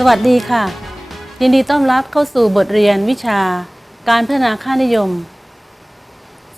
สวัสดีค่ะ ยินดีต้อนรับเข้าสู่บทเรียนวิชาการพัฒนาค่านิยม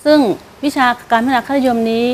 ซึ่งวิชาการพัฒนาค่านิยมนี้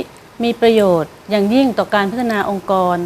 มีประโยชน์อย่างยิ่งต่อการพัฒนาองค์กร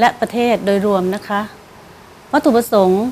และประเทศโดยรวมนะคะ วัตถุประสงค์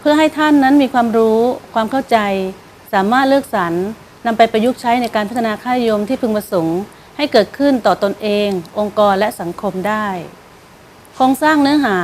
เพื่อให้ท่านนั้นมีความรู้ความเข้าใจ สามารถเลือกสรรนำไปประยุกต์ใช้ในการพัฒนาค่านิยมที่พึงประสงค์ให้เกิดขึ้นต่อตนเอง องค์กรและสังคมได้ โครงสร้างเนื้อหา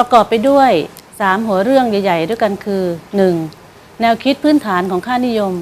ประกอบไปด้วย 3 หัวเรื่องใหญ่ ๆ ด้วยกันคือ 1. แนวคิดพื้นฐานของค่านิยม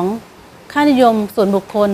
2. ค่านิยมส่วนบุคคล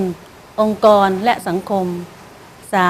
องค์กรและสังคม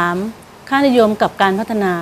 3. ค่านิยมกับการพัฒนา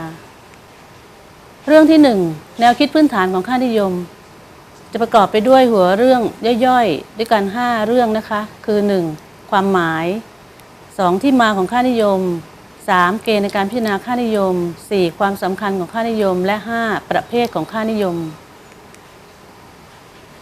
เรื่องที่ 1 แนวคิดพื้นฐานของค่านิยม จะประกอบไปด้วยหัวเรื่องย่อยๆ ด้วยกัน 5 เรื่องนะคะ คือ 1. ความหมาย 2. ที่มาของค่านิยม 3. เกณฑ์ในการพิจารณาค่านิยม 4. ความสำคัญของค่านิยม และ 5. ประเภทของค่านิยม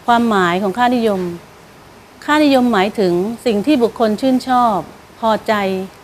ความหมายของค่านิยม ค่านิยมหมายถึงสิ่งที่บุคคลชื่นชอบ พอใจ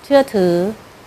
เชื่อถือ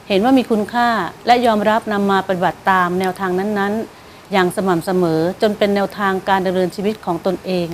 เห็นว่ามีคุณค่าและยอมรับนำมาปฏิบัติตามแนวทางนั้นๆ อย่างสม่ำเสมอจนเป็นแนวทางการดำเนินชีวิตของตนเอง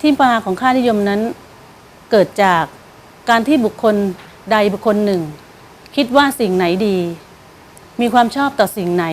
ที่มาของค่านิยมนั้น เกิดจากการที่บุคคลใดบุคคลหนึ่ง คิดว่าสิ่งไหนดี มีความชอบต่อสิ่งไหน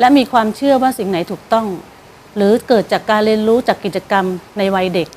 และมีความเชื่อว่าสิ่งไหนถูกต้อง หรือเกิดจากการเรียนรู้จากกิจกรรมในวัยเด็ก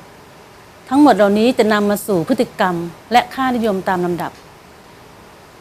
ทั้งหมดเหล่านี้จะนำมาสู่พฤติกรรม และค่านิยมตามลำดับ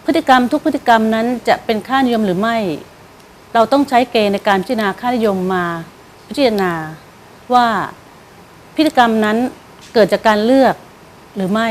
พฤติกรรมทุกพฤติกรรมนั้นจะเป็นค่านิยมหรือไม่ เราต้องใช้เกณฑ์ในการพิจารณาค่านิยมมา พิจารณาว่าพฤติกรรมนั้นเกิดจากการเลือกหรือไม่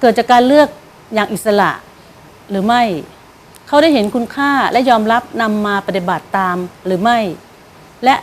เกิดจากการเลือกอย่างอิสระ หรือไม่ เขาได้เห็นคุณค่าและยอมรับนำมาปฏิบัติตามหรือไม่ และ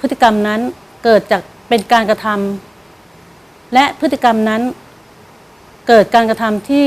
พฤติกรรมนั้นเกิดจากเป็นการกระทำและพฤติกรรมนั้นเกิดการกระทำที่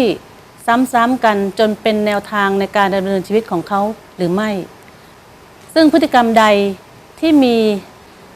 ซ้ำๆกันจนเป็นแนวทางในการดำเนินชีวิตของเขาหรือไม่ ซึ่งพฤติกรรมใดที่มี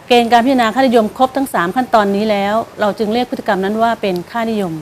เกณฑ์การพิจารณาค่านิยมครบทั้ง 3 ขั้นตอนนี้แล้ว เราจึงเรียกพฤติกรรมนั้นว่าเป็นค่านิยม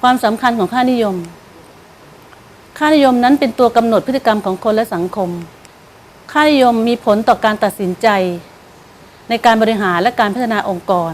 ความสำคัญของค่านิยม ค่านิยมนั้นเป็นตัวกำหนดพฤติกรรมของคนและสังคม ค่านิยมมีผลต่อการตัดสินใจ ในการบริหารและการพัฒนาองค์กร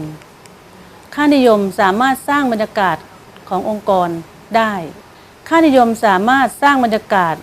ค่านิยมสามารถสร้างบรรยากาศขององค์กรได้ ค่านิยมสามารถสร้างบรรยากาศ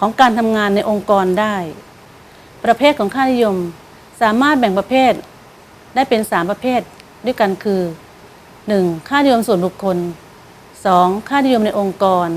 ของการทำงานในองค์กรได้ ประเภทของค่านิยมสามารถแบ่งประเภทได้เป็น 3 ประเภทด้วยกันคือ 1. ค่านิยมส่วนบุคคล 2. ค่านิยมในองค์กร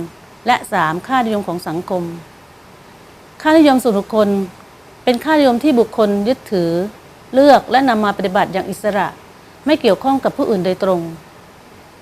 และ 3. ค่านิยมของสังคม ค่านิยมส่วนบุคคล เป็นค่านิยมที่บุคคลยึดถือ เลือกและนำมาปฏิบัติอย่างอิสระ ไม่เกี่ยวข้องกับผู้อื่นโดยตรง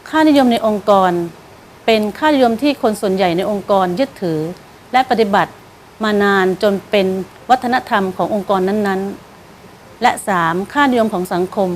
ค่านิยมในองค์กร เป็นค่านิยมที่คนส่วนใหญ่ในองค์กรยึดถือ และปฏิบัติมานานจนเป็นวัฒนธรรมขององค์กรนั้นๆ และ 3. ค่านิยมของสังคม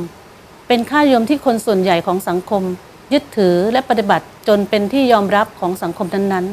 เป็นค่านิยมที่คนส่วนใหญ่ของสังคม ยึดถือและปฏิบัติจนเป็นที่ยอมรับของสังคมนั้น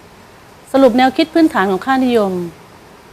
ๆ สรุปแนวคิดพื้นฐานของค่านิยม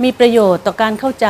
มีประโยชน์ต่อการเข้าใจ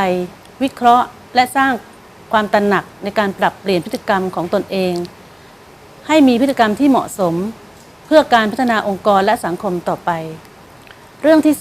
วิเคราะห์ และสร้างความตระหนักในการปรับเปลี่ยนพฤติกรรมของตนเอง ให้มีพฤติกรรมที่เหมาะสม เพื่อการพัฒนาองค์กรและสังคมต่อไป เรื่องที่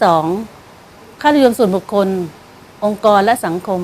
2ค่านิยมส่วนบุคคล องค์กรและสังคม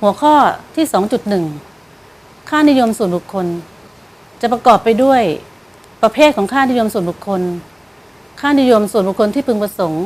หัวข้อที่ 2.1 ค่านิยมส่วนบุคคล จะประกอบไปด้วยประเภทของค่านิยมส่วนบุคคล ค่านิยมส่วนบุคคลที่พึงประสงค์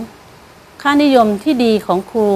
ค่านิยมที่ดีของครู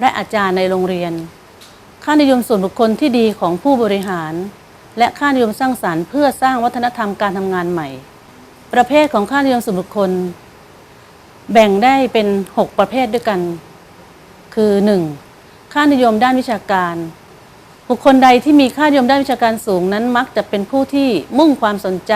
และอาจารย์ในโรงเรียน ค่านิยมส่วนบุคคลที่ดีของผู้บริหาร และค่านิยมสร้างสารรค์เพื่อสร้างวัฒนธรรมการทำงานใหม่ ประเภทของค่านิยมส่วนบุคคล แบ่งได้เป็น 6 ประเภทด้วยกัน คือ 1. ค่านิยมด้านวิชาการ บุคคลใดที่มีค่านิยมด้านวิชาการสูงนั้นมักจะเป็นผู้ที่มุ่งความสนใจ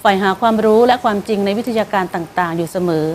ใฝ่หาความรู้และความจริงในวิทยาการต่างๆ อยู่เสมอ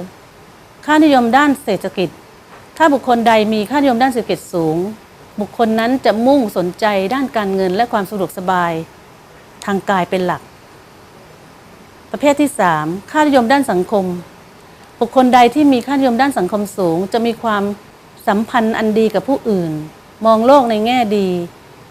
ค่านิยมด้านเศรษฐกิจ ถ้าบุคคลใดมีค่านิยมด้านเศรษฐกิจสูง บุคคลนั้นจะมุ่งสนใจด้านการเงินและความสะดวกสบาย ทางกายเป็นหลัก ประเภทที่ 3 ค่านิยมด้านสังคม บุคคลใดที่มีค่านิยมด้านสังคมสูง จะมีความสัมพันธ์อันดีกับผู้อื่น มองโลกในแง่ดี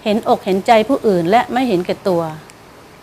เห็นอกเห็นใจผู้อื่นและไม่เห็นแก่ตัว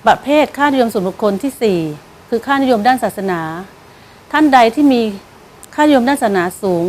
ประเภทค่านิยมส่วนบุคคลที่ 4 คือค่านิยมด้านศาสนา ท่านใดที่มีค่านิยมด้านศาสนาสูง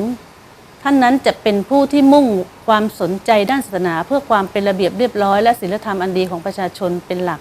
ท่านนั้นจะเป็นผู้ที่มุ่งความสนใจด้านศาสนา เพื่อความเป็นระเบียบเรียบร้อยและศีลธรรมอันดีของประชาชนเป็นหลัก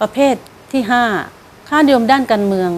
ประเภทที่ 5 ค่านิยมด้านการเมือง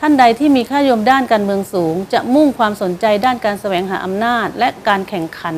ท่านใดที่มีค่านิยมด้านการเมืองสูง จะมุ่งความสนใจด้านการแสวงหาอำนาจ และการแข่งขัน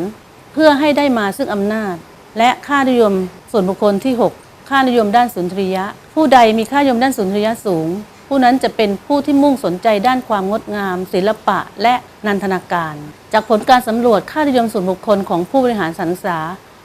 เพื่อให้ได้มาซึ่งอำนาจ และค่านิยมส่วนบุคคลที่ 6 ค่านิยมด้านสุนทรียะ ผู้ใดมีค่านิยมด้านสุนทรียะสูง ผู้นั้นจะเป็นผู้ที่มุ่งสนใจด้านความงดงาม ศิลปะ และนันทนาการ จากผลการสำรวจค่านิยมส่วนบุคคลของผู้บริหารสรรษา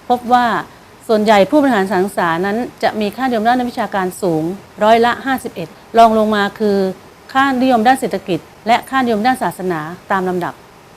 พบว่าส่วนใหญ่ผู้บริหารสรรษานั้น จะมีค่านิยมด้านวิชาการสูง ร้อยละ 51รองลงมาคือ ค่านิยมด้านเศรษฐกิจ และค่านิยมด้านศาสนาตามลำดับ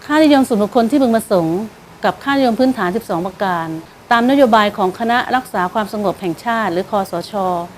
ค่านิยมส่วนบุคคลที่พึงประสงค์กับค่านิยมพื้นฐาน 12 ประการ ตามนโยบายของคณะรักษาความสงบแห่งชาติ หรือคอสช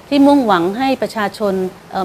ที่มุ่งหวังให้ประชาชน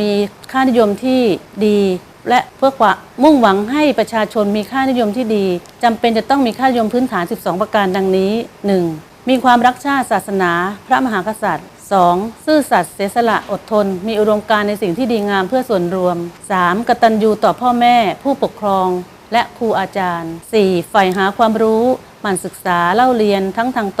มีค่านิยมที่ดี และเพื่อความมุ่งหวังให้ประชาชนมีค่านิยมที่ดีจำเป็นจะต้องมีค่านิยมพื้นฐาน 12 ประการดังนี้ 1. มีความรักชาติศาสนา พระมหากษัตริย์ 2. ซื่อสัตย์เสียสละอดทน มีอุดมการณ์ในสิ่งที่ดีงามเพื่อส่วนรวม 3. กตัญญูต่อพ่อแม่ ผู้ปกครอง และครูอาจารย์ 4. ใฝ่หาความรู้ มั่นศึกษาเล่าเรียนทั้งทางต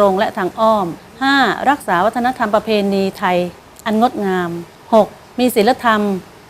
รงและทางอ้อม 5. รักษาวัฒนธรรมประเพณีไทย อันงดงาม 6. มีศีลธรรม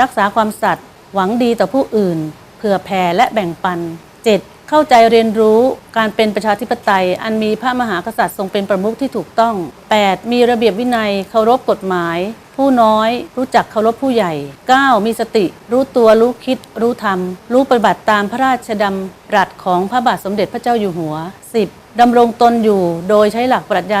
รักษาความสัตย์หวังดีต่อผู้อื่น เผื่อแผ่และแบ่งปัน 7. เข้าใจเรียนรู้การเป็นประชาธิปไตย อันมีพระมหากษัตริย์ทรงเป็นประมุขที่ถูกต้อง 8. มีระเบียบวินัยเคารพกฎหมาย ผู้น้อย รู้จักเคารพผู้ใหญ่ 9. มีสติ รู้ตัวรู้คิด รู้ธรรม รู้ปฏิบัติตามพระราชดำรัสของพระบาทสมเด็จพระเจ้าอยู่หัว 10. ดำรงตนอยู่โดยใช้หลักปรัชญา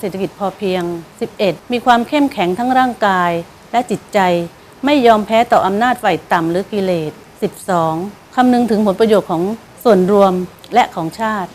เศรษฐกิจพอเพียง 11. มีความเข้มแข็งทั้งร่างกายและจิตใจ ไม่ยอมแพ้ต่ออำนาจฝ่ายต่ำหรือกิเลส 12. คำนึงถึงผลประโยชน์ของส่วนรวมและของชาติ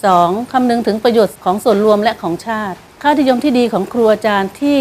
12. คำนึงถึงประโยชน์ของส่วนรวมและของชาติ ค่านิยมที่ดีของครูอาจารย์ที่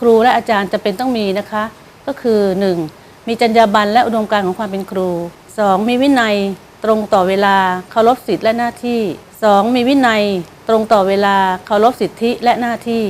ครูและอาจารย์จะเป็นต้องมีนะคะ ก็คือ 1. มีจรรยาบรรณและอุดมการณ์ของความเป็นครู 2. มีวินัยตรงต่อเวลาเคารพสิทธิและหน้าที่ 2. มีวินัยตรงต่อเวลาเคารพสิทธิและหน้าที่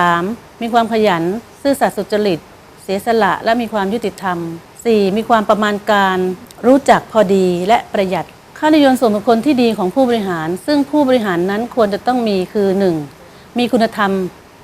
3. มีความขยัน ซื่อสัตย์สุจริต เสียสละและมีความยุติธรรม 4. มีความประมาณการ รู้จักพอดีและประหยัด ค่านิยมส่วนบุคคลที่ดีของผู้บริหาร ซึ่งผู้บริหารนั้นควรจะต้องมีคือ 1. มีคุณธรรม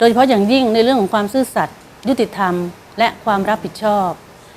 ดยเฉพาะอย่างยิ่งในเรื่องของความซื่อสัตย์ยุติธรรม และความรับผิดชอบ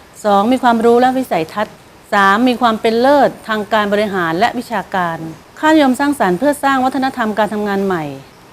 2. มีความรู้และวิสัยทัศน์ 3. มีความเป็นเลิศทางการบริหารและวิชาการ ค่านิยมสร้างสารรค์เพื่อสร้างวัฒนธรรมการทำงานใหม่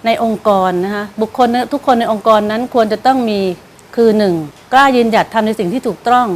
ในองค์กรนะคะบุคคลทุกคนในองค์กรนั้นควรจะต้องมีคือ 1. กล้ายืนหยัดทำในสิ่งที่ถูกต้อง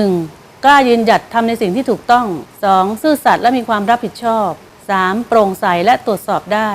1. กล้ายืนหยัดทำในสิ่งที่ถูกต้อง 2. ซื่อสัตย์และมีความรับผิดชอบ 3. โปร่งใสและตรวจสอบได้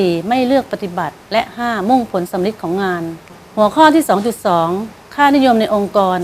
4. ไม่เลือกปฏิบัติ และ 5. มุ่งผลสำลิดของงาน หัวข้อที่ 2.2 ค่านิยมในองค์กร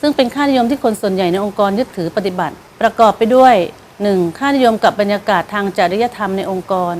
ซึ่งเป็นค่านิยมที่คนส่วนใหญ่ในองค์กรยึดถือปฏิบัติ ประกอบไปด้วย 1. ค่านิยมกับบรรยากาศทางจริยธรรมในองค์กร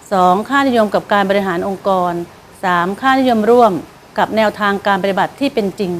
2. ค่านิยมกับการบริหารองค์กร 3. ค่านิยมร่วมกับแนวทางการปฏิบัติที่เป็นจริง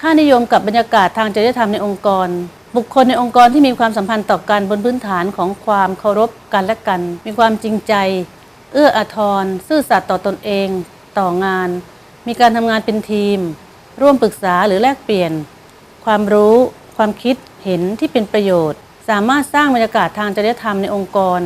ค่านิยมกับบรรยากาศทางจริยธรรมในองค์กร บุคคลในองค์กรที่มีความสัมพันธ์ต่อกันบนพื้นฐานของความเคารพกันและกัน มีความจริงใจ เอื้ออาทร ซื่อสัตย์ต่อตนเอง ต่องาน มีการทำงานเป็นทีม ร่วมปรึกษาหรือแลกเปลี่ยน ความรู้ ความคิดเห็นที่เป็นประโยชน์ สามารถสร้างบรรยากาศทางจริยธรรมในองค์กร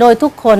โดยทุกคน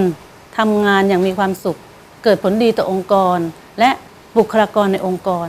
ทำงานอย่างมีความสุข เกิดผลดีต่อองค์กร และบุคลากรในองค์กร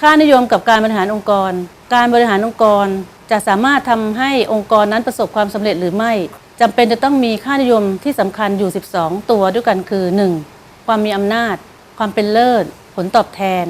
ค่านิยมกับการบริหารองค์กร การบริหารองค์กรจะสามารถทำให้องค์กรนั้นประสบความสำเร็จหรือไม่ จำเป็นจะต้องมีค่านิยมที่สำคัญอยู่ 12 ตัวด้วยกันคือ 1. ความมีอำนาจ ความเป็นเลิศ ผลตอบแทน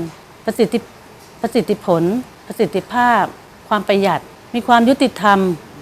ประสิทธิประสิทธิผล ประสิทธิภาพ ความประหยัด มีความยุติธรรม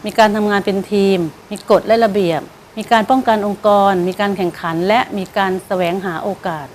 มีการทำงานเป็นทีม มีกฎและระเบียบ มีการป้องกันองค์กร มีการแข่งขัน และมีการแสวงหาโอกาส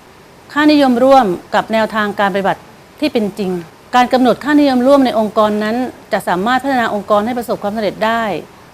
ค่านิยมร่วมกับแนวทางการปฏิบัติที่เป็นจริง การกำหนดค่านิยมร่วมในองค์กรนั้น จะสามารถพัฒนาองค์กรให้ประสบความสำเร็จได้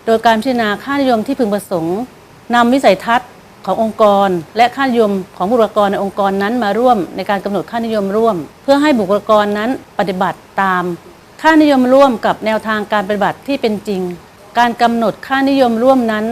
โดยการพิจารณาค่านิยมที่พึงประสงค์นำวิสัยทัศน์ขององค์กร และค่านิยมของบุคลากรในองค์กรนั้นมาร่วม ในการกำหนดค่านิยมร่วม เพื่อให้บุคลากรนั้นปฏิบัติตาม ค่านิยมร่วมกับแนวทางการปฏิบัติที่เป็นจริง การกำหนดค่านิยมร่วมนั้น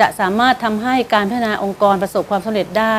จะสามารถทำให้การพัฒนาองค์กรประสบความสำเร็จได้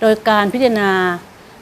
โดยการพิจารณา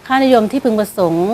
ค่านิยมที่พึงประสงค์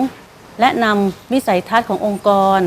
และนำวิสัยทัศน์ขององค์กร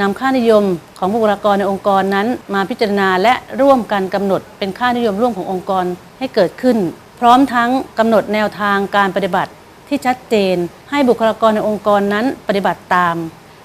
นำค่านิยมของบุคลากรในองค์กรนั้น มาพิจารณาและร่วมกันกำหนดเป็นค่านิยมร่วมขององค์กรให้เกิดขึ้น พร้อมทั้งกำหนดแนวทางการปฏิบัติที่ชัดเจน ให้บุคลากรในองค์กรนั้นปฏิบัติตาม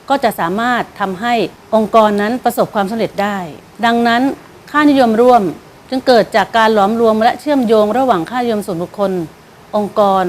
ก็จะสามารถทำให้องค์กรนั้นประสบความสำเร็จได้ ดังนั้นค่านิยมร่วมจึงเกิดจากการหลอมรวมและเชื่อมโยงระหว่างค่านิยมส่วนบุคคล องค์กร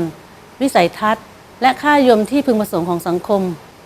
วิสัยทัศน์ และค่านิยมที่พึงประสงค์ของสังคม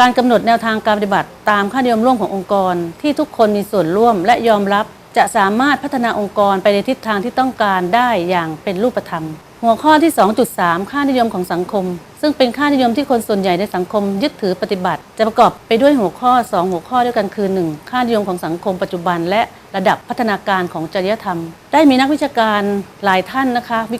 การกำหนดแนวทางการปฏิบัติ ตามค่านิยมร่วมขององค์กร ที่ทุกคนมีส่วนร่วมและยอมรับ จะสามารถพัฒนาองค์กรไปในทิศทางที่ต้องการได้อย่างเป็นรูปธรรม หัวข้อที่ 2.3 ค่านิยมของสังคม ซึ่งเป็นค่านิยมที่คนส่วนใหญ่ในสังคมยึดถือปฏิบัติ จะประกอบไปด้วยหัวข้อ 2 หัวข้อด้วยกันคือ 1. ค่านิยมของสังคมปัจจุบัน และระดับพัฒนาการของจริยธรรม ได้มีนักวิชาการหลายท่านนะคะ วิ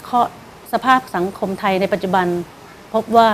เคราะห์ สภาพสังคมไทยในปัจจุบัน พบว่า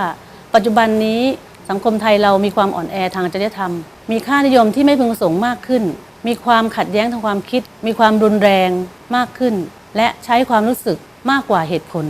ปัจจุบันนี้ สังคมไทยเรามีความอ่อนแอทางจริยธรรม มีค่านิยมที่ไม่พึงประสงค์มากขึ้น มีความขัดแย้งทางความคิด มีความรุนแรงมากขึ้น และใช้ความรู้สึกมากกว่าเหตุผล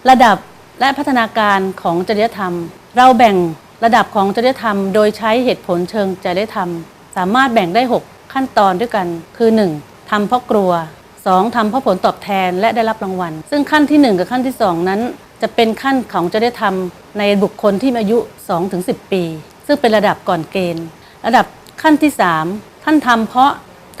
ระดับและพัฒนาการของจริยธรรม เราแบ่งระดับของจริยธรรม โดยใช้เหตุผลเชิงจริยธรรม สามารถแบ่งได้ 6 ขั้นตอนด้วยกัน คือ 1. ทำเพราะกลัว 2. ทำเพราะผลตอบแทนและได้รับรางวัล ซึ่งขั้นที่ 1 กับขั้นที่ 2 นั้น จะเป็นขั้นของจริยธรรม ในบุคคลที่มีอายุ 2-10 ปี ซึ่งเป็นระดับก่อนเกณฑ์ ระดับขั้นที่ 3 ท่านทำเพราะท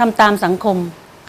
ำตามสังคม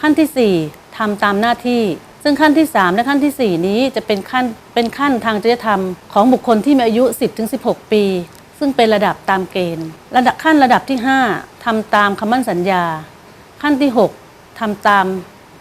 ขั้นที่ 4ทำตามหน้าที่ ซึ่งขั้นที่ 3 และขั้นทีสี่ 4 นี้จะเป็นขั้นเป็นขั้นทางจริยธรรมของบุคคลที่มีอายุ 10-16 ปี ซึ่งเป็นระดับตามเกณฑ์ ระดับขั้นระดับที่ 5ทำตามคำมั่นสัญญา ขั้นที่ 6ทำตาม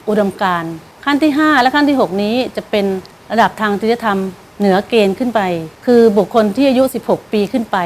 อุดมการณ์ ขั้นที่ 5 และขั้นที่ 6 นี้จะเป็นระดับทางจริยธรรม เหนือเกณฑ์ขึ้นไป คือบุคคลที่อายุ 16 ปีขึ้นไป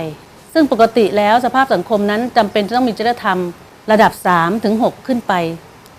ซึ่งปกติแล้วสภาพสังคมนั้นจำเป็นจะต้องมีจริยธรรมระดับ3ถึง6ขึ้นไป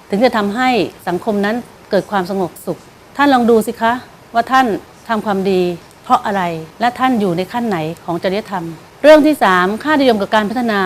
ถึงจะทำให้สังคมนั้นเกิดความสงบสุข ท่านลองดูสิคะว่าท่านทำความดี เพราะอะไรและท่านอยู่ในขั้นไหนของจริยธรรม เรื่องที่ 3 ค่านิยมกับการพัฒนา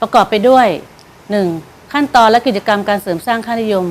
ประกอบไปด้วย 1. ขั้นตอนและกิจกรรมการเสริมสร้างค่านิยม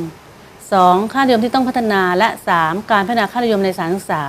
2. ค่านิยมที่ต้องพัฒนาและ 3. การพัฒนาค่านิยมในสารศึกษา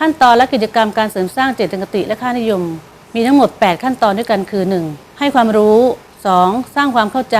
ขั้นตอนและกิจกรรมการเสริมสร้างเจตคติและค่านิยม มีทั้งหมด 8 ขั้นตอนด้วยกันคือ 1. ให้ความรู้ 2. สร้างความเข้าใจ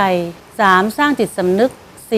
3. สร้างจิตสำนึก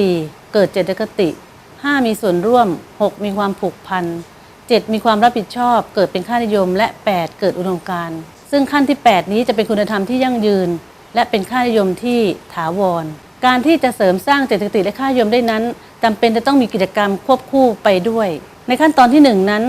4. เกิดเจตคติ 5. มีส่วนร่วม 6. มีความผูกพัน 7. มีความรับผิดชอบ เกิดเป็นค่านิยม และ 8. เกิดอุดมการณ์ซึ่งขั้นที่ 8 นี้จะเป็นคุณธรรมที่ยั่งยืน และเป็นค่านิยมที่ถาวร การที่จะเสริมสร้างเจตคติและค่านิยมได้นั้นจำเป็นจะต้องมีกิจกรรมควบคู่ไปด้วย ในขั้นตอนที่ 1 นั้น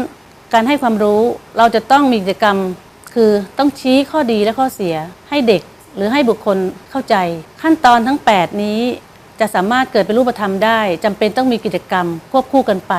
การให้ความรู้เราจะต้องมีกิจกรรม คือต้องชี้ข้อดีและข้อเสียให้เด็กหรือให้บุคคลเข้าใจ ขั้นตอนทั้ง 8 นี้จะสามารถเกิดเป็นรูปธรรมได้จำเป็นต้องมีกิจกรรมควบคู่กันไป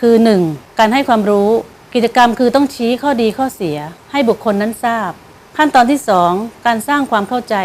คือ 1. การให้ความรู้ กิจกรรมคือต้องชี้ข้อดีข้อเสีย ให้บุคคลนั้นทราบ ขั้นตอนที่ 2 การสร้างความเข้าใจ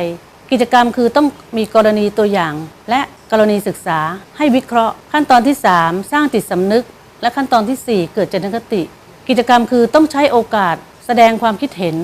กิจกรรมคือต้องมีกรณีตัวอย่าง และกรณีศึกษาให้วิเคราะห์ ขั้นตอนที่ 3 สร้างจิตสำนึก และขั้นตอนทีสี่4 เกิดจนคติ กิจกรรมคือต้องใช้โอกาสแสดงความคิดเห็น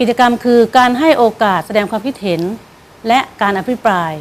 กิจกรรมคือการให้โอกาสแสดงความคิดเห็น และการอภิปราย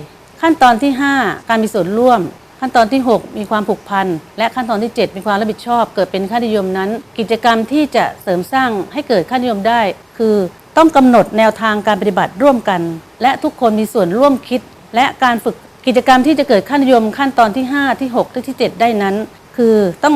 ขั้นตอนที่ 5 การมีส่วนร่วม ขั้นตอนที่ 6 มีความผูกพัน และขั้นตอนที่ 7 มีความรับผิดชอบ เกิดเป็นค่านิยมนั้น กิจกรรมที่จะเสริมสร้างให้เกิดค่านิยมได้ คือต้องกำหนดแนวทางการปฏิบัติร่วมกัน และทุกคนมีส่วนร่วมคิด และการฝึกกิจกรรมที่จะเกิดค่านิยมขั้นตอนที่ 5 ที่6และที่ 7 ได้นั้น คือต้อง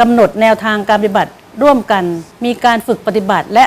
กำหนดแนวทางการปฏิบัติ ร่วมกัน มีการฝึกปฏิบัติและ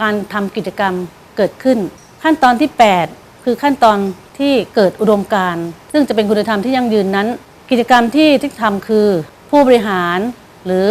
การทำกิจกรรมเกิดขึ้น ขั้นตอนที่ 8 คือขั้นตอนที่เกิดอุดมการซึ่งจะเป็นคุณธรรมที่ยั่งยืนนั้น กิจกรรมที่ที่ทำคือ ผู้บริหาร หรือ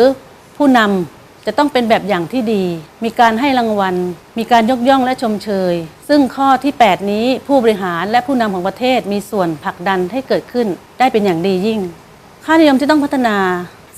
ผู้นำจะต้องเป็นแบบอย่างที่ดี มีการให้รางวัล มีการยกย่องและชมเชย ซึ่งข้อที่ 8 นี้ผู้บริหารและผู้นำของประเทศมีส่วนผลักดันให้เกิดขึ้น ได้เป็นอย่างดียิ่ง ค่านิยมที่ต้องพัฒนา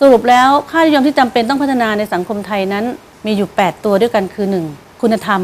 สรุปแล้วค่านิยมที่จำเป็นต้องพัฒนาในสังคมไทยนั้น มีอยู่ 8 ตัวด้วยกันคือ 1. คุณธรรม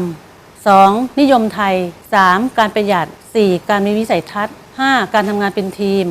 2. นิยมไทย 3. การประหยัด 4. การมีวิสัยทัศน์ 5. การทำงานเป็นทีม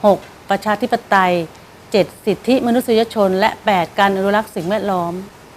6. ประชาธิปไตย 7. สิทธิมนุษยชน และ 8. การอนุรักษ์สิ่งแวดล้อม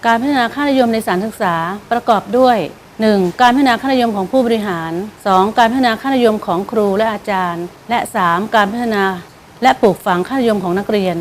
การพัฒนาค่านิยมในสถารศึกษาประกอบด้วย 1. การพัฒนาค่านิยมของผู้บริหาร 2. การพัฒนาค่านิยมของครูและอาจารย์ และ 3. การพัฒนาและปลูกฝังค่านิยมของนักเรียน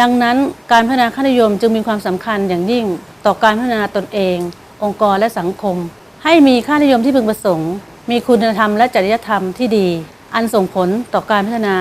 ดังนั้นการพัฒนาค่านิยมจึงมีความสำคัญอย่างยิ่ง ต่อการพัฒนาตนเอง องค์กรและสังคม ให้มีค่านิยมที่พึงประสงค์ มีคุณธรรมและจริยธรรมที่ดี อันส่งผลต่อการพัฒนา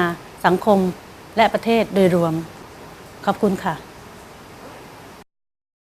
สังคมและประเทศโดยรวม ขอบคุณค่ะ